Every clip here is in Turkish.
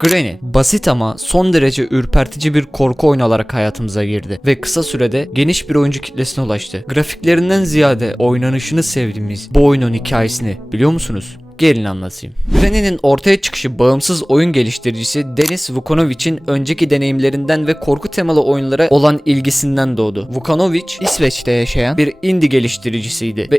Granny, basit ama son derece ürpertici bir korku oyunu olarak hayatımıza girdi ve kısa sürede geniş bir oyuncu kitlesine ulaştı. Grafiklerinden ziyade oynanışını sevdiğimiz bu oyunun hikayesini biliyor musunuz? Gelin anlatayım. Granny'nin ortaya çıkışı bağımsız oyun geliştiricisi Denis Vukanovic'in önceki deneyimlerinden ve korku temalı oyunlara olan ilgisinden doğdu. Vukanovic, İsveç'te yaşayan bir indie geliştiricisiydi ve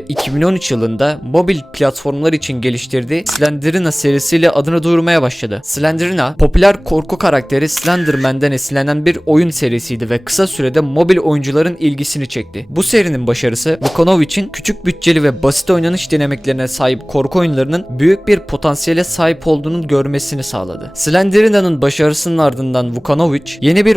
2013 yılında mobil platformlar için geliştirdiği Slenderina serisiyle adını duyurmaya başladı. Slenderina, popüler korku karakteri Slenderman'den esinlenen bir oyun serisiydi ve kısa sürede mobil oyuncuların ilgisini çekti. Bu serinin başarısı Vukanovic'in küçük bütçeli ve basit oynanış dinamiklerine sahip korku oyunlarının büyük bir potansiyele sahip olduğunu görmesini sağladı. Slenderina'nın başarısının ardından Vukanovic yeni bir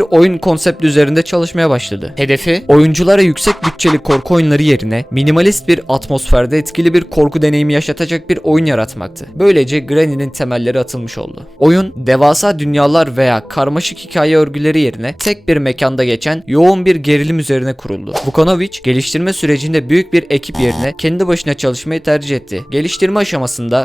oyun konsepti üzerinde çalışmaya başladı. Hedefi oyunculara yüksek bütçeli korku oyunları yerine minimalist bir atmosferde etkili bir korku deneyimi yaşatacak bir oyun yaratmaktı. Böylece Granny'nin temelleri atılmış oldu. Oyun devasa dünyalar veya karmaşık hikaye örgüleri yerine tek bir mekanda geçen yoğun bir gerilim üzerine kuruldu. Vukanovic geliştirme sürecinde büyük bir ekip yerine kendi başına çalışmayı tercih etti. Geliştirme aşamasında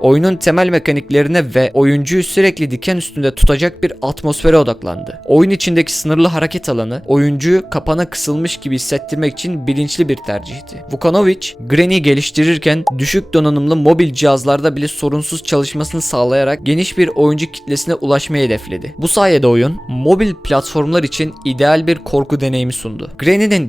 oyunun temel mekaniklerine ve oyuncuyu sürekli diken üstünde tutacak bir atmosfere odaklandı. Oyun içindeki sınırlı hareket alanı oyuncuyu kapana kısılmış gibi hissettirmek için bilinçli bir tercihti. Vukanovic, Granny geliştirirken düşük donanımlı mobil cihazlarda bile sorunsuz çalışmasını sağlayarak geniş bir oyuncu kitlesine ulaşmayı hedefledi. Bu sayede oyun mobil platformlar için ideal bir korku deneyimi sundu. Granny'nin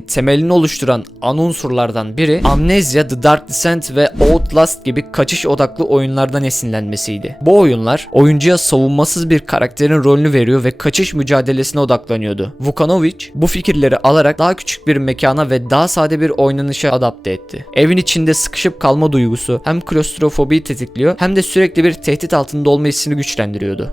temelini oluşturan ana unsurlardan biri Amnesia, The Dark Descent ve Outlast gibi kaçış odaklı oyunlardan esinlenmesiydi. Bu oyunlar oyuncuya savunmasız bir karakterin rolünü veriyor ve kaçış mücadelesine odaklanıyordu. Vukanovic bu fikirleri alarak daha küçük bir mekana ve daha sade bir oynanışa adapte etti. Evin içinde sıkışıp kalma duygusu hem klostrofobiyi tetikliyor hem de sürekli bir tehdit altında olma hissini güçlendiriyordu.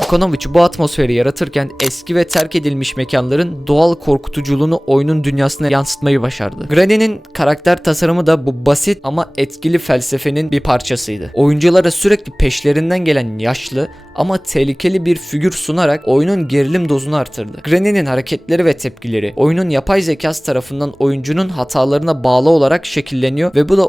Vukanovic bu atmosferi yaratırken eski ve terk edilmiş mekanların doğal korkutuculuğunu oyunun dünyasına yansıtmayı başardı. Granny'nin karakter tasarımı da bu basit ama etkili felsefenin bir parçasıydı. Oyunculara sürekli peşlerinden gelen yaşlı ama tehlikeli bir figür sunarak oyunun gerilim dozunu artırdı. Granny'nin hareketleri ve tepkileri oyunun yapay zekası tarafından oyuncunun hatalarına bağlı olarak şekilleniyor ve bu da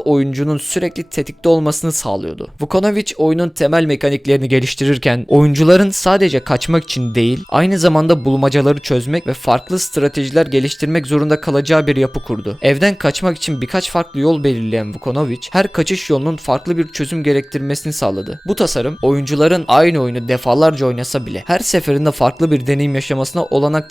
oyuncunun sürekli tetikte olmasını sağlıyordu. Vukanovic oyunun temel mekaniklerini geliştirirken oyuncuların sadece kaçmak için değil aynı zamanda bulmacaları çözmek ve farklı stratejiler geliştirmek zorunda kalacağı bir yapı kurdu. Evden kaçmak için birkaç farklı yol belirleyen Vukanovic her kaçış yolunun farklı bir çözüm gerektirmesini sağladı. Bu tasarım oyuncuların aynı oyunu defalarca oynasa bile her seferinde farklı bir deneyim yaşamasına olanak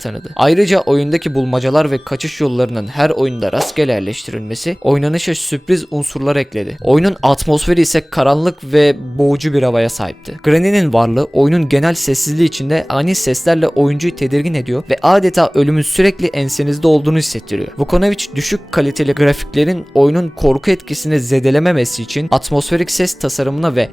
tanıdı. Ayrıca oyundaki bulmacalar ve kaçış yollarının her oyunda rastgele yerleştirilmesi oynanışa sürpriz unsurlar ekledi. Oyunun atmosferi ise karanlık ve boğucu bir havaya sahipti. Granny'nin varlığı oyunun genel sessizliği içinde ani seslerle oyuncuyu tedirgin ediyor ve adeta ölümün sürekli ensenizde olduğunu hissettiriyor. Vukanovic düşük kaliteli grafiklerin oyunun korku etkisini zedelememesi için atmosferik ses tasarımına ve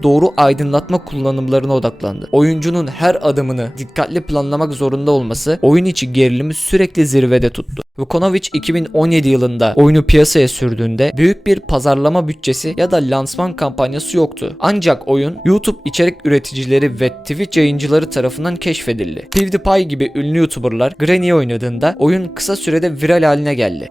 doğru aydınlatma kullanımlarına odaklandı. Oyuncunun her adımını dikkatli planlamak zorunda olması oyun içi gerilimi sürekli zirvede tuttu. Vukonovic 2017 yılında oyunu piyasaya sürdüğünde büyük bir pazarlama bütçesi ya da lansman kampanyası yoktu. Ancak oyun YouTube içerik üreticileri ve Twitch yayıncıları tarafından keşfedildi. PewDiePie gibi ünlü YouTuberlar Granny oynadığında oyun kısa sürede viral haline geldi.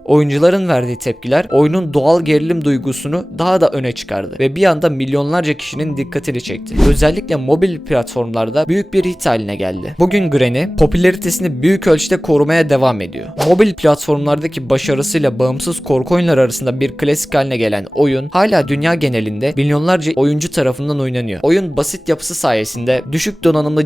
Oyuncuların verdiği tepkiler oyunun doğal gerilim duygusunu daha da öne çıkardı ve bir anda milyonlarca kişinin dikkatini çekti. Özellikle mobil platformlarda büyük bir hit haline geldi. Bugün Granny popülaritesini büyük ölçüde korumaya devam ediyor. Mobil platformlardaki başarısıyla bağımsız korku oyunları arasında bir klasik haline gelen oyun hala dünya genelinde milyonlarca oyuncu tarafından oynanıyor. Oyun basit yapısı sayesinde düşük donanımlı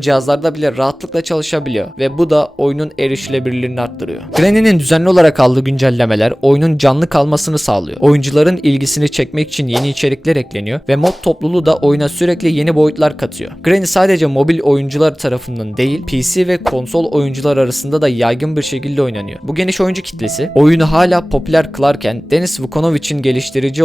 cihazlarda bile rahatlıkla çalışabiliyor ve bu da oyunun erişilebilirliğini arttırıyor. Granny'nin düzenli olarak aldığı güncellemeler oyunun canlı kalmasını sağlıyor. Oyuncuların ilgisini çekmek için yeni içerikler ekleniyor ve mod topluluğu da oyuna sürekli yeni boyutlar katıyor. Granny sadece mobil oyuncular tarafından değil, PC ve konsol oyuncular arasında da yaygın bir şekilde oynanıyor. Bu geniş oyuncu kitlesi oyunu hala popüler kılarken Denis Vukanovic'in geliştirici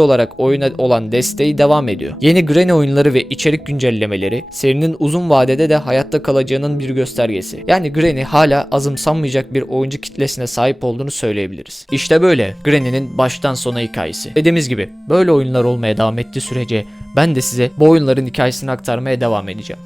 olarak oyuna olan desteği devam ediyor. Yeni Granny oyunları ve içerik güncellemeleri serinin uzun vadede de hayatta kalacağının bir göstergesi. Yani Granny hala azımsanmayacak bir oyuncu kitlesine sahip olduğunu söyleyebiliriz. İşte böyle Granny'nin baştan sona hikayesi. Dediğimiz gibi böyle oyunlar olmaya devam ettiği sürece ben de size bu oyunların hikayesini aktarmaya devam edeceğim.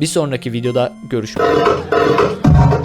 Bir sonraki videoda görüşmek üzere.